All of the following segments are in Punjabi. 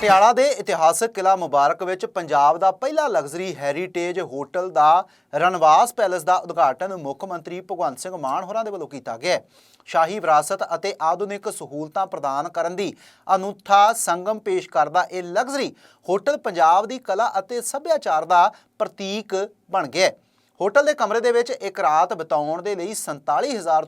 ਪਟਿਆਲਾ ਦੇ ਇਤਿਹਾਸਕ ਕਿਲਾ ਮੁਬਾਰਕ ਵਿੱਚ ਪੰਜਾਬ ਦਾ ਪਹਿਲਾ ਲਗਜ਼ਰੀ ਹੈਰੀਟੇਜ ਹੋਟਲ ਦਾ ਰਣਵਾਸ ਪੈਲੇਸ ਦਾ ਉਦਘਾਟਨ ਮੁੱਖ ਮੰਤਰੀ ਭਗਵੰਤ ਸਿੰਘ ਮਾਨ ਹੋਰਾਂ ਦੇ ਵੱਲੋਂ ਕੀਤਾ ਗਿਆ ਸ਼ਾਹੀ ਵਿਰਾਸਤ ਅਤੇ ਆਧੁਨਿਕ ਸਹੂਲਤਾਂ ਪ੍ਰਦਾਨ ਕਰਨ ਦੀ ਅਨੂਠਾ ਸੰਗਮ ਪੇਸ਼ ਕਰਦਾ ਇਹ ਲਗਜ਼ਰੀ ਹੋਟਲ ਪੰਜਾਬ ਦੀ ਕਲਾ ਅਤੇ ਸੱਭਿਆਚਾਰ ਦਾ ਪ੍ਰਤੀਕ ਬਣ ਗਿਆ ਹੈ। ਹੋਟਲ ਦੇ ਕਮਰੇ ਦੇ ਵਿੱਚ ਇੱਕ ਰਾਤ ਬਿਤਾਉਣ ਦੇ ਲਈ 47000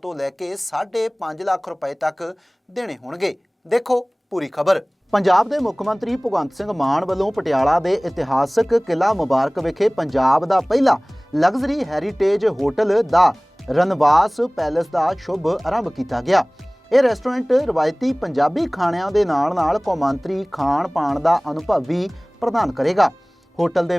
ਤੋਂ ਲੈ ਕੇ 5.5 ਲੱਖ ਰੁਪਏ ਤੱਕ ਦੇਣੇ ਹੋਣਗੇ। ਦੇਖੋ ਪੂਰੀ ਖਬਰ। ਪੰਜਾਬ ਦੇ ਮੁੱਖ ਮੰਤਰੀ ਭਗਵੰਤ ਸਿੰਘ ਮਾਨ ਵੱਲੋਂ ਪਟਿਆਲਾ ਦੇ ਇਤਿਹਾਸਕ ਕਿਲਾ ਮੁਬਾਰਕ ਵਿਖੇ ਪੰਜਾਬ ਦਾ ਪਹਿਲਾ ਲਗਜ਼ਰੀ ਹੈਰੀਟੇਜ ਹੋਟਲ ਦਾ ਰਨਵਾਸ ਪੈਲੇਸ ਦਾ ਸ਼ੁਭ ਆਰੰਭ ਕੀਤਾ ਗਿਆ। ਇਹ ਰੈਸਟੋਰੈਂਟ ਰਵਾਇਤੀ ਪੰਜਾਬੀ ਖਾਣਿਆਂ ਦੇ ਨਾਲ-ਨਾਲ ਕੌਮਾਂਤਰੀ ਖਾਣ ਪਾਣ ਦਾ ਅਨੁਭਵ ਵੀ ਪ੍ਰਦਾਨ ਕਰੇਗਾ। ਹੋਟਲ ਦੇ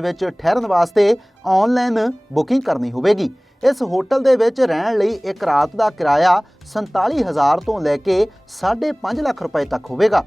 ਵਿੱਚ ਠਹਿਰਨ ਵਾਸਤੇ ਆਨਲਾਈਨ ਬੁਕਿੰਗ ਕਰਨੀ ਹੋਵੇਗੀ। ਇਸ ਹੋਟਲ ਦੇ ਵਿੱਚ ਰਹਿਣ ਲਈ ਇੱਕ ਰਾਤ ਦਾ ਕਿਰਾਇਆ 47000 ਤੋਂ ਲੈ ਕੇ 5.5 ਲੱਖ ਰੁਪਏ ਤੱਕ ਹੋਵੇਗਾ।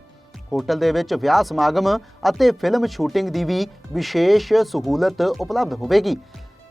ਹੋਟਲ ਦੇ ਵਿੱਚ ਵਿਆਹ ਸਮਾਗਮ ਅਤੇ ਫਿਲਮ ਸ਼ੂਟਿੰਗ ਦੀ ਵੀ ਵਿਸ਼ੇਸ਼ ਸਹੂਲਤ ਉਪਲਬਧ ਹੋਵੇਗੀ।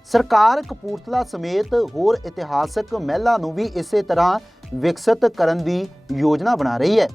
ਸਰਕਾਰ ਕਪੂਰਥਲਾ ਸਮੇਤ ਹੋਰ ਇਤਿਹਾਸਕ ਮਹਿਲਾਂ ਨੂੰ ਵੀ ਇਸੇ ਤਰ੍ਹਾਂ ਵਿਕਸਿਤ ਕਰਨ ਦੀ ਯੋਜਨਾ ਬਣਾ ਰਹੀ ਹੈ।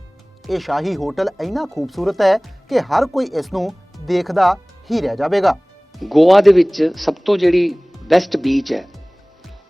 ਇਹ ਸ਼ਾਹੀ ਹੋਟਲ ਇੰਨਾ ਖੂਬਸੂਰਤ ਹੈ ਕਿ ਹਰ ਕੋਈ ਇਸ ਨੂੰ ਦੇਖਦਾ ਹੀ ਰਹਿ ਜਾਵੇਗਾ। ਗੋਆ ਦੇ ਵਿੱਚ ਸਭ ਤੋਂ ਜਿਹੜੀ ਬੈਸਟ ਬੀਚ ਹੈ,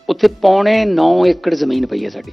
ਉੱਥੇ ਪੌਣੇ 9 ਏਕੜ ਜ਼ਮੀਨ ਪਈ ਹੈ ਸਾਡੀ।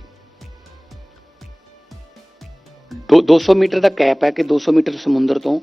200 ਮੀਟਰ ਦਾ ਕੈਪ ਹੈ ਕਿ 200 ਮੀਟਰ ਸਮੁੰਦਰ ਤੋਂ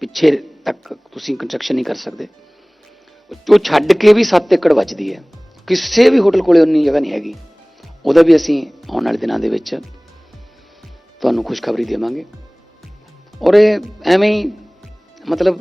ਪਿੱਛੇ ਤੱਕ ਤੁਸੀਂ ਕੰਸਟਰਕਸ਼ਨ ਨਹੀਂ ਕਰ ਸਕਦੇ। ਉਹ ਛੱਡ ਕੇ ਵੀ 7 ਏਕੜ ਵੱਜਦੀ ਹੈ। ਕਿਸੇ ਵੀ ਹੋਟਲ ਕੋਲੇ ਉਨੀ ਜਗ੍ਹਾ ਨਹੀਂ ਹੈਗੀ। ਉਹਦਾ ਵੀ ਅਸੀਂ ਆਉਣ ਵਾਲੇ ਦਿਨਾਂ ਦੇ ਵਿੱਚ ਤੁਹਾਨੂੰ ਖੁਸ਼ਖਬਰੀ ਦੇਵਾਂਗੇ। ਔਰ ਇਹ ਐਵੇਂ ਹੀ ਮਤਲਬ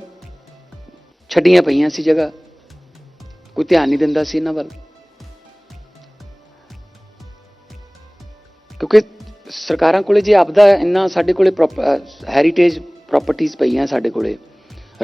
ਛੱਡੀਆਂ ਪਈਆਂ ਸੀ ਜਗ੍ਹਾ। ਕੋਈ ਧਿਆਨ ਨਹੀਂ ਦਿੰਦਾ ਸੀ ਇਹਨਾਂ ਵੱਲ। ਸਰਕਾਰਾਂ ਕੋਲੇ ਜੇ ਆਪਦਾ ਇੰਨਾ ਸਾਡੇ ਕੋਲੇ ਹੈਰੀਟੇਜ ਪ੍ਰਾਪਰਟੀਆਂ ਪਈਆਂ ਸਾਡੇ ਕੋਲੇ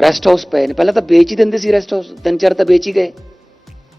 ਰੈਸਟ ਹਾਊਸ ਪਏ ਨੇ। ਪਹਿਲਾਂ ਤਾਂ ਵੇਚ ਹੀ ਦਿੰਦੇ ਸੀ ਰੈਸਟ ਹਾਊਸ ਤਿੰਨ ਚਾਰ ਤਾਂ ਵੇਚ ਹੀ ਗਏ।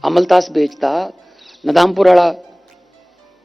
ਅਮਲਤਾਸ ਵੇਚਤਾ, ਨਦਾਮਪੁਰ ਵਾਲਾ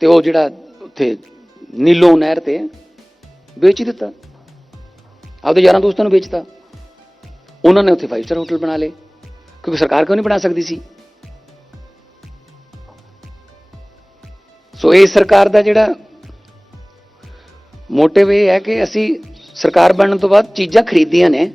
ਤੇ ਉਹ ਜਿਹੜਾ ਉੱਥੇ ਨੀਲੋ ਨਹਿਰ ਤੇ ਵੇਚ ਹੀ ਦਿੱਤਾ। ਆਪਦੇ ਯਾਰਾਂ ਦੋਸਤਾਂ ਨੂੰ ਵੇਚਤਾ। ਉਹਨਾਂ ਨੇ ਉੱਥੇ 5 ਸਟਾਰ ਹੋਟਲ ਬਣਾ ਲਏ, ਕਿਉਂਕਿ ਸਰਕਾਰ ਕਿਉਂ ਨਹੀਂ ਬਣਾ ਸਕਦੀ ਸੀ? ਸੋ ਇਹ ਸਰਕਾਰ ਦਾ ਜਿਹੜਾ ਮੋਟਿਵ ਇਹ ਹੈ ਕਿ ਅਸੀਂ ਸਰਕਾਰ ਬਣਨ ਤੋਂ ਬਾਅਦ ਚੀਜ਼ਾਂ ਖਰੀਦੀਆਂ ਨੇ,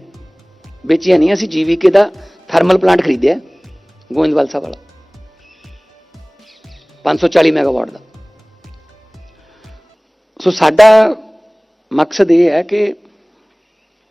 ਵੇਚੀਆਂ ਨਹੀਂ, ਅਸੀਂ ਜੀਵੀਕੇ ਦਾ ਥਰਮਲ ਪਲਾਂਟ ਖਰੀਦਿਆ ਗੋਇੰਦਵਾਲ ਸਾਹਿਬ ਵਾਲਾ। 540 ਮੈਗਾਵਾਟ ਦਾ। ਸੋ ਸਾਡਾ ਮਕਸਦ ਇਹ ਹੈ ਕਿ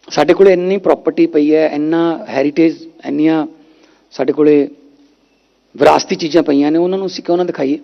ਸਾਡੇ ਕੋਲੇ ਇੰਨੀ ਪ੍ਰਾਪਰਟੀ ਪਈ ਹੈ, ਇੰਨਾ ਹੈਰੀਟੇਜ ਇੰਨੀਆਂ ਸਾਡੇ ਕੋਲੇ ਵਿਰਾਸਤੀ ਚੀਜ਼ਾਂ ਪਈਆਂ ਨੇ, ਉਹਨਾਂ ਨੂੰ ਅਸੀਂ ਕਿਉਂ ਨਾ ਦਿਖਾਈਏ?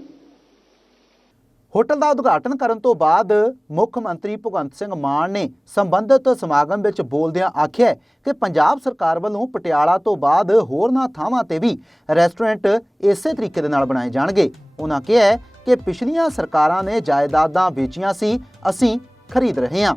ਹੋਟਲ ਦਾ ਉਦਘਾਟਨ ਕਰਨ ਤੋਂ ਬਾਅਦ ਮੁੱਖ ਮੰਤਰੀ ਭਗਵੰਤ ਸਿੰਘ ਮਾਨ ਨੇ ਸੰਬੰਧਿਤ ਸਮਾਗਮ ਵਿੱਚ ਬੋਲਦਿਆਂ ਆਖਿਆ ਕਿ ਪੰਜਾਬ ਸਰਕਾਰ ਵੱਲੋਂ ਪਟਿਆਲਾ ਤੋਂ ਬਾਅਦ ਹੋਰਨਾਂ ਥਾਵਾਂ ਤੇ ਵੀ ਰੈਸਟੋਰੈਂਟ ਇਸੇ ਤਰੀਕੇ ਦੇ ਨਾਲ ਬਣਾਏ ਜਾਣਗੇ। ਉਹਨਾਂ ਕਿਹਾ ਕਿ ਪਿਛਲੀਆਂ ਸਰਕਾਰਾਂ ਨੇ ਜਾਇਦਾਦਾਂ ਵੇਚੀਆਂ ਸੀ, ਅਸੀਂ ਖਰੀਦ ਰਹੇ ਹਾਂ।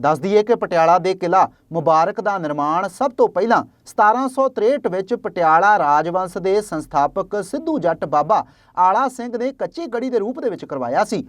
ਦੱਸ ਦਈਏ ਕਿ ਪਟਿਆਲਾ ਦੇ ਕਿਲਾ ਮੁਬਾਰਕ ਦਾ ਨਿਰਮਾਣ ਸਭ ਤੋਂ ਪਹਿਲਾਂ 1763 ਵਿੱਚ ਪਟਿਆਲਾ ਰਾਜਵੰਸ਼ ਦੇ ਸੰਸਥਾਪਕ ਸਿੱਧੂ ਜੱਟ ਬਾਬਾ ਆਲਾ ਸਿੰਘ ਨੇ ਕੱਚੀ ਗੜੀ ਦੇ ਰੂਪ ਦੇ ਵਿੱਚ ਕਰਵਾਇਆ ਸੀ।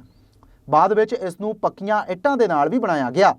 ਬਾਅਦ ਵਿੱਚ ਇਸ ਨੂੰ ਪੱਕੀਆਂ ਇੱਟਾਂ ਦੇ ਨਾਲ ਵੀ ਬਣਾਇਆ ਗਿਆ।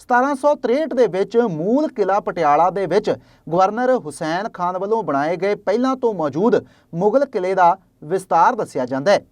1763 ਦੇ ਵਿੱਚ ਮੂਲ ਕਿਲਾ ਪਟਿਆਲਾ ਦੇ ਵਿੱਚ ਗਵਰਨਰ ਹੁਸੈਨ ਖਾਨ ਵੱਲੋਂ ਬਣਾਏ ਗਏ ਪਹਿਲਾਂ ਤੋਂ ਮੌਜੂਦ ਮੁਗਲ ਕਿਲੇ ਦਾ ਵਿਸਤਾਰ ਦੱਸਿਆ ਜਾਂਦਾ ਹੈ।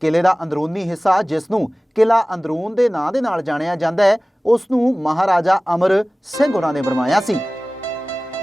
ਕਿਲੇ ਦਾ ਅੰਦਰੂਨੀ ਹਿੱਸਾ ਜਿਸ ਨੂੰ ਕਿਲਾ ਅੰਦਰੂਨ ਦੇ ਨਾਂ ਦੇ ਨਾਲ ਜਾਣਿਆ ਜਾਂਦਾ ਹੈ ਉਸ ਨੂੰ ਮਹਾਰਾਜਾ ਅਮਰ ਸਿੰਘ ਹੋਰਾਂ ਨੇ ਬਣਵਾਇਆ ਸੀ।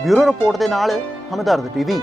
ਬਿਊਰੋ ਰਿਪੋਰਟ ਦੇ ਨਾਲ ਹਮਦਰਦ ਟੀਵੀ।